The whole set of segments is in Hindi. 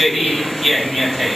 से ही ये अहमियत है।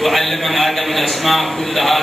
वो आदम असमा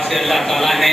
से अल्लाह ताला ने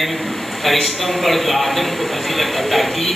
फरिश्तों पर जो आदम को फजीलत अदा की,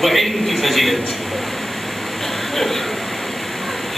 वो इल्म की फजीलत थी।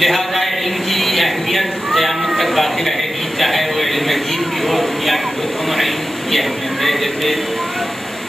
लिहाजा इल्म की अहमियत क़यामत तक बाकी रहेगी, चाहे वो इल्म दीन की हो, दुनिया की हो दोनों इल्म की अहमियत है। जैसे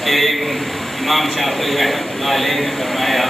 कि इमाम शाह रहमत ने फरमाया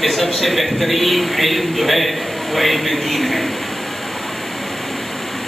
कि सबसे बेहतरीन इल्म जो है वो इल्म दीन है।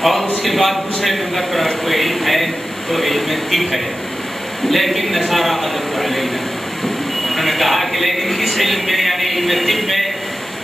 और उसके बाद दूसरे नंबर पर आपको इल्म है तो इल्म तिब है। लेकिन नसारा अलग उन्होंने कहा कि लेकिन इस इल्म में, यानी इल्म तिब में,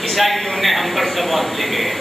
ईसाइयों ने हम पर सब ले गए।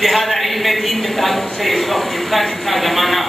लिहाजा इल्म दीन के ताल्लुक से इस वक्त जितना जितना ज़माना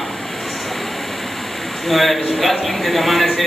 रसूल के ज़माने से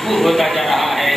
दूर होता जा रहा है,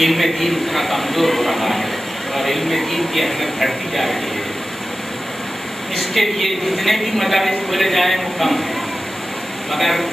इल्म दीन उतना कमज़ोर हो रहा है। इल्म दीन की अहमियत घटती जा रही है। इसके लिए जितने भी मदारिस खोले जाए वो कम है। मगर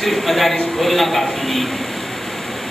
सिर्फ़ मदारिस खोलना काफ़ी नहीं है।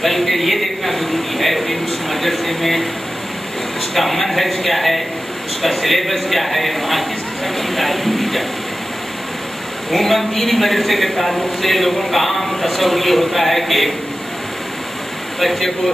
बल्कि ये देखना ज़रूरी है कि उस मदरसे में उसका मनहज क्या है उसका सिलेबस क्या है, वहाँ किस किस्म की तालीम दी जाती है। उमूमन तीन मदरसे के ताल्लुक से लोगों का आम तस्वर होता है कि बच्चे को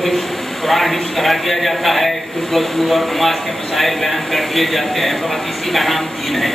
कुरान हिफ्स करा दिया जाता है कुछ वज़ू और नमाज़ के मसाइल बयान कर दिए जाते हैं बस इसी का नाम दीन है।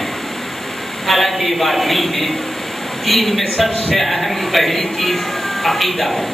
हालाँकि ये बात नहीं है, दीन में सबसे अहम पहली चीज़ अकीदा है।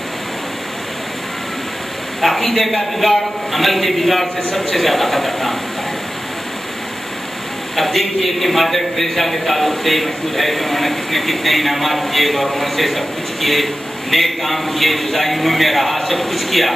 अकीदे का बिगाड़, अमल के बिगाड़ से सबसे ज़्यादा खतरनाक होता है। अब देखिए कि मादर ट्रेसा के ताल्लुक से मशहूर है कि उन्होंने कितने कितने इनाम किए, गवर्नमेंट से सब कुछ किए, नेक काम किए जुजाइमों में रहा, सब कुछ किया।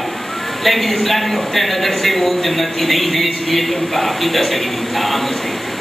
लेकिन इस्लामी नुक़ नज़र से वो जन्नती नहीं है, इसलिए कि उनका अकीदा सही नहीं था आम सही था।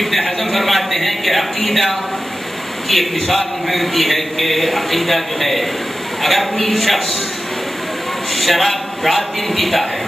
इब्न हजम फरमाते हैं कि अकीदा की एक मिसाल उन्होंने दी है कि अकीदा जो है, अगर कोई शख्स शराब रात दिन पीता है,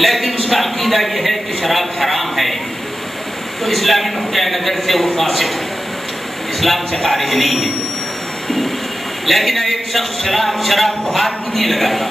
लेकिन उसका अकीदा यह है कि शराब हराम है तो इस्लामी नुक़ नज़र से वो फासिक है। इस्लाम से खारिज नहीं है। लेकिन एक शख्स शराब शराब को हाथ भी नहीं लगाता।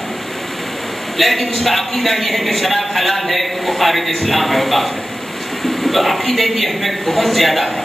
लेकिन उसका अकीदा यह है कि शराब हलाल है वो खारिज इस्लाम है। काफिर तो अकीदे की अहमियत बहुत ज़्यादा है।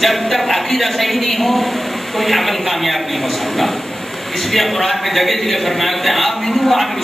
जब तक अकीदा सही नहीं हो, कोई अमल कामयाब नहीं हो सकता। इसलिए कुरान में जगह जगह फरमाते हैं आप मिनू आमिल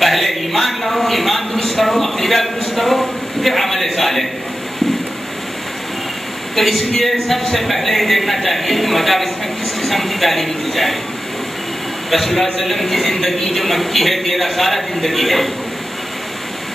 पहले ईमान लाओ, ईमान दुरुस्त करो, अकीदा दुरुस्त करो, फिर अमल साले तो इसलिए सबसे पहले ये देखना चाहिए कि मदारस में किस किस्म की तालीम दी जाए। रसोल्लम की ज़िंदगी जो मक्की है, तेरह साल ज़िंदगी है,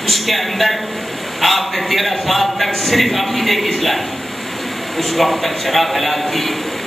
उसके अंदर आपने तेरह साल तक सिर्फ़ अकीदे की इसलाह उस वक्त तक शराब हलाल थी,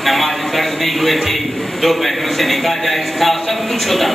नमाज़ फ़र्ज़ नहीं हुए थे, दो बहनों से निकाह जायज़ था, सब कुछ होता।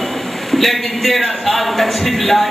लेकिन तेरह साल तक सिर्फ़ ला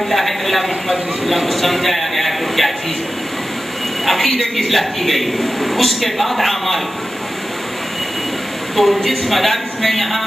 मोहम्मद समझाया गया कि क्या चीज़ है। अकीदे की इसलाह की गई। उसके बाद आमाल। तो जिस मदारस में यहाँ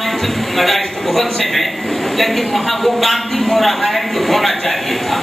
मदारस तो बहुत से हैं, लेकिन वहाँ वो काम नहीं हो रहा है जो होना चाहिए था।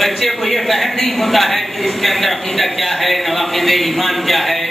बच्चे को ये फहम नहीं होता है कि इसके अंदर अकीदा क्या है, नवाकिद ईमान क्या है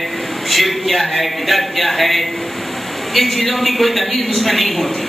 शिर क्या है, बिदत क्या है। इन चीज़ों की कोई तमीज़ उसमें नहीं होती।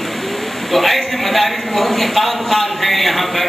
तो ऐसे मदारस बहुत ही काल खाल हैं यहाँ पर।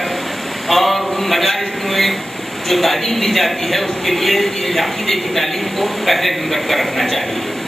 और उन मदारस में जो तालीम दी जाती है, उसके लिए ये अकीदे की तालीम को पहले नंबर पर रखना चाहिए।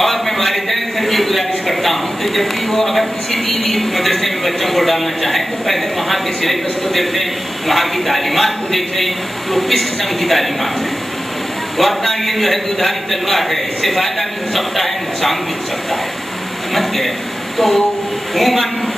और मैं वालदेन से भी गुजारिश करता हूँ कि जब भी वो अगर किसी दीनी मदरसे में बच्चों को डालना चाहें तो पहले वहाँ के सिलेबस को देखें, वहाँ की तालीमत को देखें तो किस किस्म की तालीमत हैं। वरना ये जो है दुधारी तलवार है, इससे फ़ायदा भी हो सकता है, नुकसान भी हो सकता है। समझ गए? तो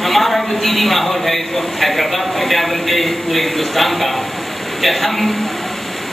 हमारा जो दीनी माहौल है, इस वक्त हैदराबाद का क्या पूरे हिंदुस्तान का कि हम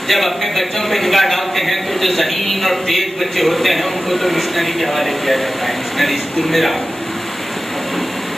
जब अपने बच्चों पे निगाह डालते हैं तो जो जहीन और तेज बच्चे होते हैं, उनको तो मिशनरी के हवाले किया जाता है मिशनरी स्कूल में रहा।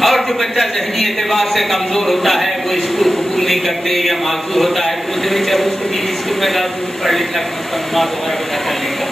और जो बच्चा जहनी एतबार से कमज़ोर होता है, वो स्कूल कबूल नहीं करते या माजूर होता है तो मुझे चलो उसको दीनी स्कूल में डाल पढ़ लिखना नमाज़ वगैरह कर लेगा।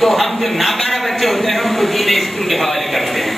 तो हम जो नाकारा बच्चे होते हैं, उनको दीन स्कूल के हवाले करते हैं।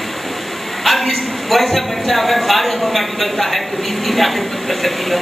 अब इस वैसा बच्चा अगर फारिग होकर निकलता है तो दीन की क्या खिदमत कर सकेगा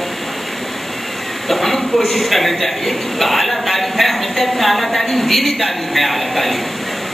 तो हम कोशिश करना चाहिए कि अला तालीम है हकीकत में अला तालीम, दीनी तालीम है अला तालीम।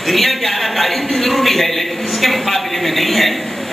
दुनिया की अला तालीम भी ज़रूरी है, लेकिन इसके मुकाबले में नहीं है।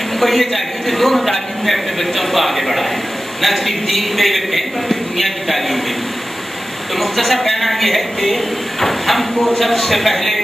उनको ये चाहिए कि दोनों तालीम में अपने बच्चों को आगे बढ़ाएँ। न सिर्फ़ दीन पे रखें बल्कि दुनिया की तालीम पे तो मुख्तसर कहना ये है कि हमको सबसे पहले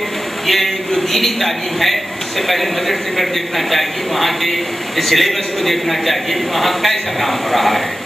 ये जो दीनी तालीम है, उससे पहले मदरसे पर देखना चाहिए, वहाँ के सिलेबस को देखना चाहिए वहाँ कैसा काम हो रहा है।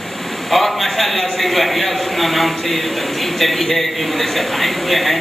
और माशाल्लाह से जो अहिया सुन्ना नाम से तंजीम चली है, जो मदरसे कायम हुए हैं।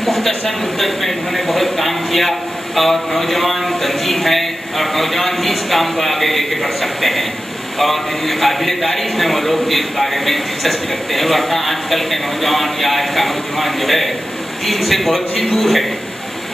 मुख्तसर मुद्दत में उन्होंने बहुत काम किया और नौजवान तंजीम है और नौजवान ही इस काम को आगे लेके बढ़ सकते हैं। और काबिल तारीफ़ हैं वो लोग जो इस बारे में दिलचस्पी रखते हैं, वरना आजकल के नौजवान या आज का नौजवान जो है, दीन से बहुत ही दूर है।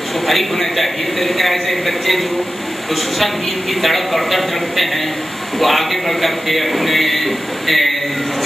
उसको करीब होना चाहिए। तो लेकिन ऐसे बच्चे जो खुसूसन दीन की तड़प और दर्द रखते हैं, वो आगे बढ़ कर के अपने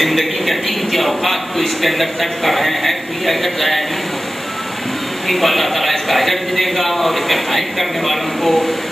ज़िंदगी के कीमती अवकात को इसके अंदर सर्च कर रहे हैं, कोई ये अजर ज़ाया नहीं उनको अल्लाह ताला इसका अजर भी देगा और इसके कायम करने वालों को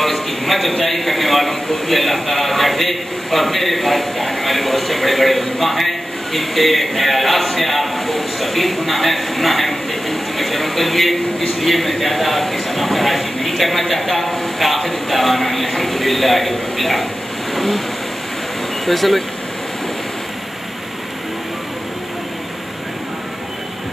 और इसकी हिम्मत अफजाई करने वालों को भी अल्लाह ताला दे। और मेरे बाद के आने वाले बहुत से बड़े बड़े उलमा हैं इनके ख्याल से आपको सफीद होना है, सुनना है उनके कीमती मशरों के लिए। इसलिए मैं ज़्यादा आपकी समा तराशी नहीं करना चाहता। आखिर दावाना अलहमदिल्ला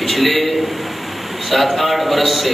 पिछले सात आठ बरस से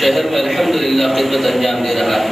शहर में अलहमदिल्ला खिदमत अंजाम दे रहा है।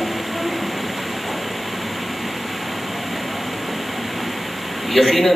यकीन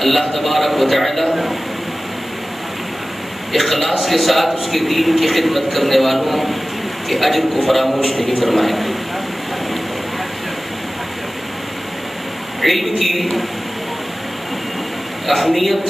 अल्लाह तबारक वाली इखलास के साथ उसके दीन की खिदमत करने वालों के अजर को फरामोश नहीं फरमाएँगे। इल्म की अहमियत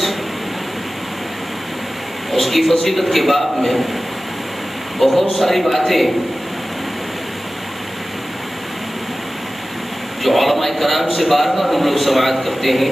उसकी फसीलत के बाद में बहुत सारी बातें जो कराम से बार बार हम लोग समात करते हैं।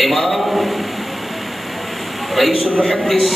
इमाम रईसमहदस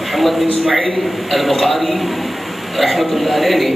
मोहम्मद बिन इसमाइल अलबारी रहमत ने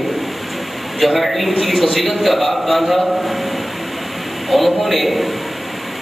जहाँ की फसीलत का बाप बांधा उन्होंने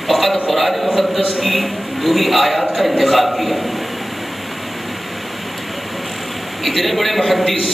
फ़कत कुरान मुक़दस की दूरी आयात का इंतखब किया। इतने बड़े मुहदस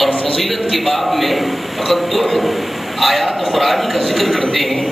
और फजीलत के बाप में फ़कत दो आयात कुरानी का ज़िक्र करते हैं।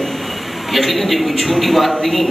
यकीन ये कोई छोटी बात नहीं,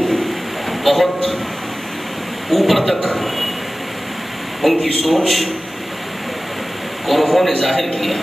बहुत ऊपर तक उनकी सोच को उन्होंने ज़ाहिर किया।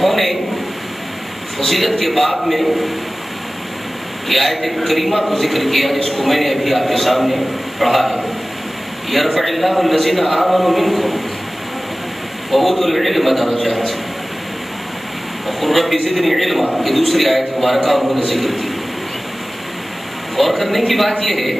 उन्होंने फसीलत के बाद में आयत करीमा को ज़िक्र किया, जिसको मैंने अभी आपके सामने पढ़ा है। दूसरी आयत मुबारक उन्होंने ज़िक्र की। गौर करने की बात यह है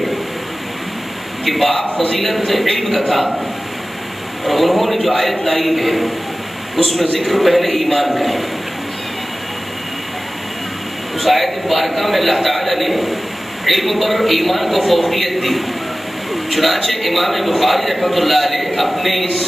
कि बाप फजीलत इल्म का था, और उन्होंने जो आयत लाई है उसमें ज़िक्र पहले ईमान का है। उस आयत मुबारका में अल्लाह ताला ने इल्म पर ईमान को फौकियत दी। चुनाचे इमाम बुखारी रहमत अपने इस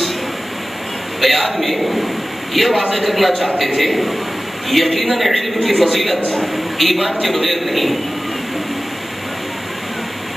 बयान में यह वाज करना चाहते थे यकीन इल्म की फजीलत ईमान के बगैर नहीं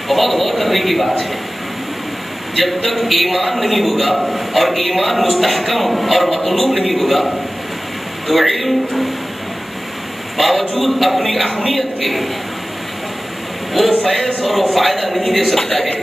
बहुत गौर करने की बात है। जब तक ईमान नहीं होगा और ईमान मुस्तहकम और मतलूब नहीं होगा तो इल्म बावजूद अपनी अहमियत के वो फैज और वो फ़ायदा नहीं दे सकता है,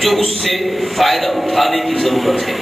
जो उससे फ़ायदा उठाने की ज़रूरत है।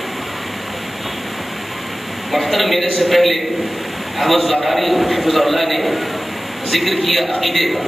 मख्तर मेरे से पहले अहमद जहरानी ने ज़िक्र किया अकीदे का।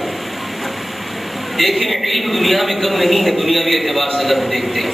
देखें इल्म दुनिया में कम नहीं है, दुनियावी एतबार से अगर हम देखते हैं।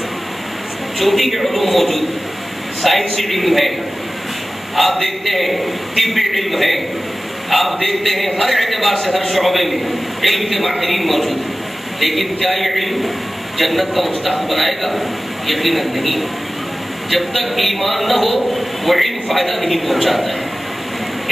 चोटी के उलूम मौजूद, साइंस इल्म है। आप देखते हैं तिब इल्म है। आप देखते हैं, हर एतबार से हर शोबे में इल्म के माहरीन मौजूद हैं। लेकिन क्या ये इल्म जन्नत का मुस्ताक बनाएगा? यकीन नहीं। जब तक ईमान न हो, वो इल्म फ़ायदा नहीं पहुँचाता है।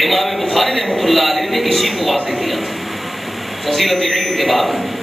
इमाम बुखारी रहमत ने इसी को वाजे किया था। फजीलत इल्म के बाद में।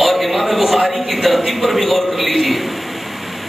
और इमाम बुखारी की तरतीब पर भी गौर कर लीजिए।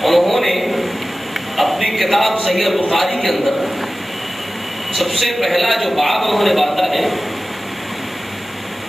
उन्होंने अपनी किताब सही बुखारी के अंदर, सबसे पहला जो बाब उन्होंने बांधा है,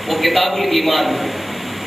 वो किताबुल ईमान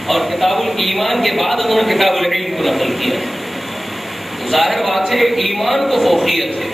और किताबुल ईमान के बाद उन्होंने किताबुल इल्म को नकल किया है। ज़ाहिर बात है, ईमान को फोकियत है।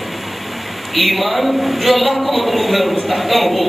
ईमान जो अल्लाह को मतलूब है मुस्तकम हो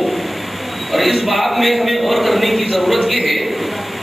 और इस बात में हमें गौर करने की ज़रूरत यह है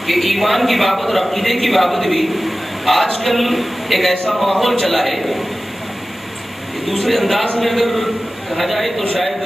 कि ईमान की बाबत और अकीदे की बाबत भी आजकल एक ऐसा माहौल चला है कि दूसरे अंदाज में अगर कहा जाए तो शायद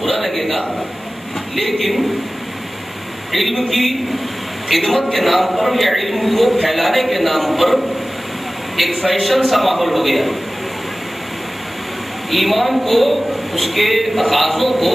बुरा लगेगा, लेकिन इल्म की खिदमत के नाम पर या इल्म को फैलाने के नाम पर एक फ़ैशन सा माहौल हो गया। ईमान को, उसके तकाजों को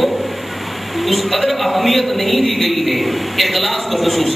उस कदर अहमियत नहीं दी गई है इखलास को खसूस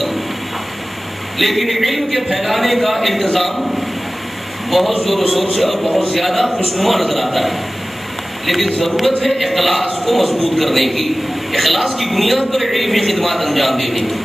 लेकिन इल्म के फैलाने का इंतज़ाम बहुत ज़ोर शोर से और बहुत ज़्यादा खुशनुमा नज़र आता है। लेकिन ज़रूरत है अखलास को मज़बूत करने की। अखलास की बुनियाद पर इल्मी खिदमत अंजाम देने की।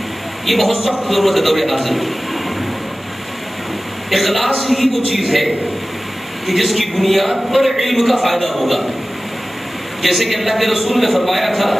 ये बहुत सख्त ज़रूरत है दौरे हाजिर। की अखलास ही वो चीज़ है कि जिसकी बुनियाद पर इल्म का फ़ायदा होगा। जैसे कि अल्लाह के रसूल ने फरमाया था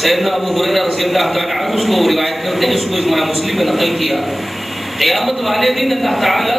सैदना अबू हुरैरा रज़ी अल्लाह उसको रिवायत करते हैं, जिसको इमाम मुस्लिम ने नकल किया। क़यामत वाले दिन अल्लाह ताला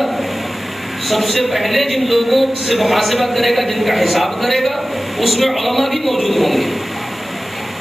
सबसे पहले जिन लोगों से मुहासिबा करेगा, जिनका हिसाब करेगा, उसमें उलमा भी मौजूद होंगे।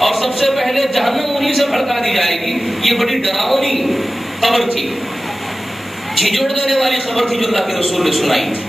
और सबसे पहले जहन्नम उन्हीं से भड़का दी जाएगी। ये बड़ी डरावनी खबर थी। झिझोड़ देने वाली खबर थी जो अल्लाह के रसूल ने सुनाई थी।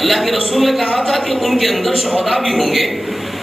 अल्लाह के रसूल ने कहा था कि उनके अंदर शहदा भी होंगे।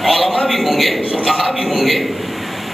औलमा भी होंगे सुकहा भी होंगे,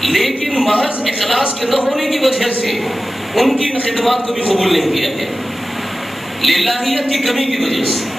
लेकिन महज इखलास के न होने की वजह से उनकी खिदमत को भी कबूल नहीं किया गया। लिल्लाहियत की कमी की वजह से।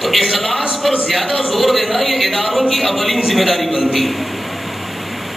तो इखलास पर ज़्यादा ज़ोर देना ये इदारों की अवलिन ज़िम्मेदारी बनती है।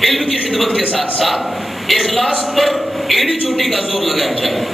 इल्म की खिदमत के साथ साथ इखलास पर एड़ी चोटी का ज़ोर लगाया जाए।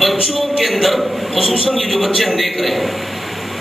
बच्चों के अंदर खसूस ये जो बच्चे हम देख रहे हैं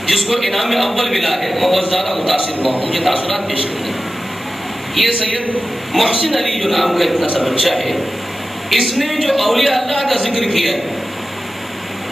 जिसको इनाम अव्वल मिला है मैं बहुत ज़्यादा मुतासर हुआ हूँ मुझे तासुरात पेश करने ये सैयद मोहसिन अली जो नाम का इतना सा बच्चा है, इसने जो अलिया अल्लाह का ज़िक्र किया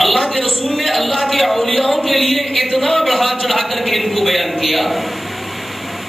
अल्लाह के रसूल ने अल्लाह के अलियाओं के लिए इतना बढ़ा चढ़ा करके इनको बयान किया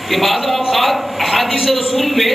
कि बाद रसूल में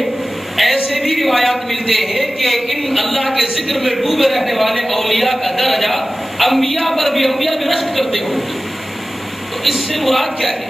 ऐसे भी रिवायात मिलते हैं कि इन अल्लाह के ज़िक्र में डूबे रहने वाले अलिया का दर्जा अम्बिया पर भी अम्बिया भी रश्क करते होंगे। इससे मुराद क्या है?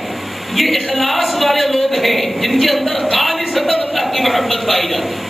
ये इखलास वाले लोग हैं, जिनके अंदर खाली सदर अल्लाह की मोहब्बत पाई जाती है।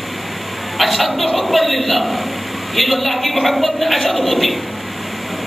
अशद ये जो अल्लाह की मोहब्बत में अशद होती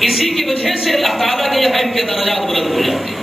इसी की वजह से अल्लाह ताला के यहाँ इनके दर्जात बुलंद हो जाते हैं।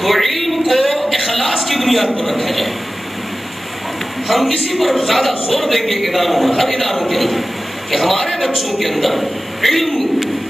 तो इल्म को इखलास की बुनियाद पर रखा जाए। हम इसी पर ज़्यादा ज़ोर देंगे इदारों में, हर इदारों के अंदर, कि हमारे बच्चों के अंदर इल्म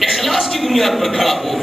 इखलास की बुनियाद पर खड़ा हो।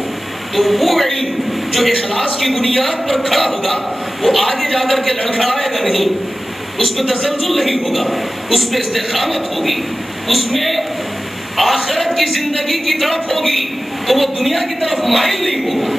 तो वो इल्म जो इखलास की बुनियाद पर खड़ा होगा, वो आगे जाकर के लड़खड़ाएगा नहीं, उसमें तसलजुल नहीं होगा, उसमें इस्तेकामत होगी, उसमें आखिरत की ज़िंदगी की तरफ़ होगी तो वो दुनिया की तरफ़ माइल नहीं होगा।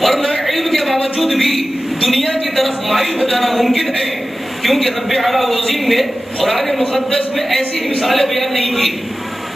वरना इल्म के बावजूद भी दुनिया की तरफ़ माइल हो जाना मुमकिन है, क्योंकि रब वजीम ने कुरान मुकदस में ऐसी मिसालें बयान नहीं की।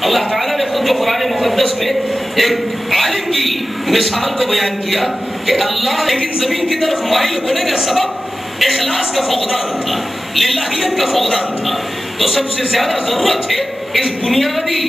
अल्लाह ताला ने खुद जो कुरान मुकदस में एक आलिम की मिसाल को बयान किया कि अल्लाह लेकिन ज़मीन की तरफ़ माइल होने का सबब इखलास का फौकदान था लिल्लाहियत का फौकदान था। तो सबसे ज़्यादा ज़रूरत है इस बुनियादी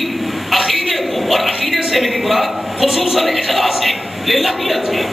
अकीदे को और अकीदे से मेरी मुराद खसूस इखलास है लिल्लाहियत है।